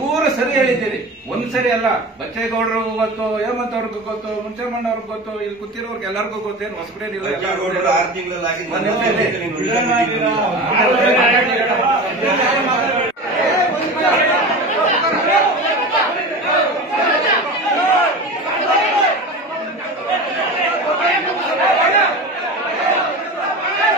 ಮೂರು ಸರಿ ಹೇಳಿದ್ದೀರಿ. ಒಂದ್ ಸರಿ ಅಲ್ಲ ಬಚ್ಚೇಗೌಡರಿಗೂ ಗೊತ್ತು ಹೇಮಂತ್ ಅವ್ರಿಗೂ ಗೊತ್ತು ಮುಂಚಮ್ಮಣ್ಣ ಅವ್ರಿಗೆ ಗೊತ್ತು ಇಲ್ಲಿ ಕೂತಿರೋರ್ಗೆ ಎಲ್ಲರಿಗೂ ಗೊತ್ತೇನು ಹೊಸಬ್ರೇನಿಲ್ಲ ಗೌಡ್ರು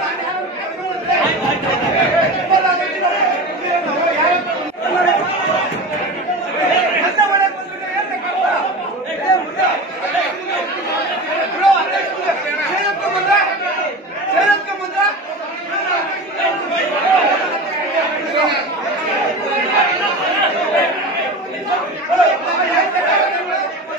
Yeah.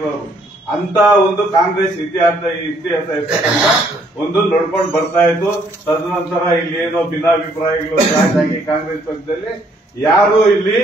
ಇರೋರು. ಅಂತ ಒಂದು ಕಾಂಗ್ರೆಸ್ ಇತಿಹಾಸ ಇತಿಹಾಸ ಇರ್ತಕ್ಕಂಥ ಒಂದು ನೋಡ್ಕೊಂಡು ಬರ್ತಾ ಇತ್ತು ತದನಂತರ ಇಲ್ಲಿ ಏನೋ ಭಿನ್ನಾಭಿಪ್ರಾಯಗಳು ಕಾಂಗ್ರೆಸ್ ಪಕ್ಷದಲ್ಲಿ ಯಾರು ಇಲ್ಲಿ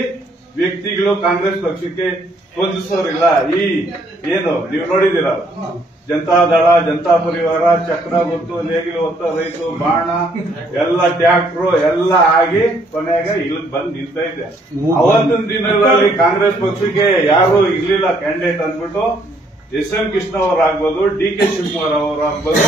ವ್ಯಕ್ತಿಗಳು ಕಾಂಗ್ರೆಸ್ ಪಕ್ಷಕ್ಕೆ ಸ್ಪಂದಿಸೋರಿಲ್ಲ. ಈ ಏನು, ನೀವು ನೋಡಿದೀರ ಜನತಾದಳ ಜನತಾ ಪರಿವಾರ, ಚಕ್ರ, ಗೊತ್ತು, ನೇಗಿಲು ಹೊತ್ತ ರೈತರು ಬಾಣ, ಎಲ್ಲ ಟ್ಯಾಕ್ಟ್ರು, ಎಲ್ಲ ಆಗಿ ಕೊನೆಗೆ ಇಲ್ಲಿ ಬಂದು ನಿಲ್ತಾ ಇದೆ ಅವತ್ತಿನ ದಿನಗಳಲ್ಲಿ ಕಾಂಗ್ರೆಸ್ ಪಕ್ಷಕ್ಕೆ ಯಾರು ಇರ್ಲಿಲ್ಲ ಕ್ಯಾಂಡಿಡೇಟ್ ಅಂದ್ಬಿಟ್ಟು. ಎಸ್ ಎಂ ಕೃಷ್ಣ ಅವರಾಗ್ಬೋದು, ಡಿ ಕೆ ಶಿವಕುಮಾರ್ ಅವರಾಗ್ಬೋದು,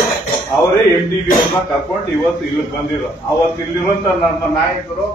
ಅವರೇ ಎಂ ಡಿ ಬಿ ಅವ್ರನ್ನ ಕರ್ಕೊಂಡು ಇವತ್ತು ಇಲ್ಲಿ ಬಂದಿರೋ ಅವತ್ತು ಇಲ್ಲಿರುವಂತ ನಮ್ಮ ನಾಯಕರು,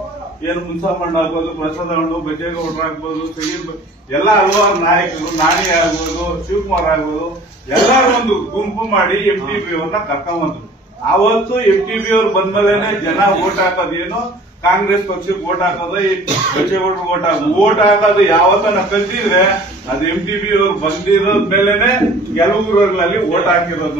ಏನು ಮುನ್ಸಾಮಣ್ಣ ಆಗ್ಬೋದು, ಪ್ರಸಾದ್ ಹಣ್ಣು ಬಜ್ಜೇಗೌಡರು ಆಗ್ಬೋದು ಸಲೀಂ ಬ- ಎಲ್ಲ ಹಲವಾರು ನಾಯಕರು, ನಾಣಿ ಆಗ್ಬೋದು, ಶಿವಕುಮಾರ್ ಆಗ್ಬೋದು, ಎಲ್ಲರೂ ಒಂದು ಗುಂಪು ಮಾಡಿ ಎಂ ಟಿ ಬಿ ಅವ್ರನ್ನ ಕರ್ಕೊಂಡ್ಬಂದ್ರು ಅವತ್ತು ಎಂ ಟಿ ಬಿ ಅವ್ರು ಬಂದ್ಮೇಲೆನೆ ಜನ ಓಟ್ ಹಾಕೋದೇನು? ಕಾಂಗ್ರೆಸ್ ಪಕ್ಷಕ್ಕೆ ಓಟ್ ಹಾಕೋದು, ಈ ಬಚ್ಚೇಗೌಡರು ಓಟ್ ಹಾಕೋದು. ಓಟ್ ಹಾಕೋದು ಯಾವತ್ತನ ಕಲ್ತಿದ್ರೆ ಅದು ಎಂ ಟಿ ಬಿ ಅವ್ರು ಬಂದಿರೋದ್ ಮೇಲೆನೆ ಕೆಲವು ಊರುಗಳಲ್ಲಿ ಓಟ್ ಹಾಕಿರೋದು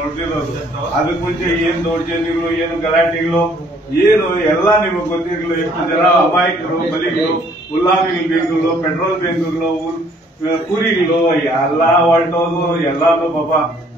ನೋಡ್ತಿರೋದು. ಅದಕ್ಕೆ ಮುಂಚೆ ಏನ್ ದೌರ್ಜನ್ಯಗಳು, ಏನು ಗಲಾಟೆಗಳು, ಏನು ಎಲ್ಲಾ ನಿಮಗೆ ಗೊತ್ತಿರಲಿಲ್ಲ. ಎಷ್ಟು ಜನ ಅಮಾಯಕರು, ಬಲಿಗಳು ಉಲ್ಲಾಮಿಗಳು ಬ್ಯಾಂಕ್ಗಳು ಪೆಟ್ರೋಲ್ ಬ್ಯಾಂಕ್ಗಳು ಕುರಿಗಳು ಎಲ್ಲಾ ಹೊರಟೋದು ಎಲ್ಲಾನು ಪಾಪ.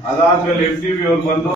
ಅದಾದ್ಮೇಲೆ ಎಂ ಟಿ ಬಿ ಅವ್ರು ಬಂದು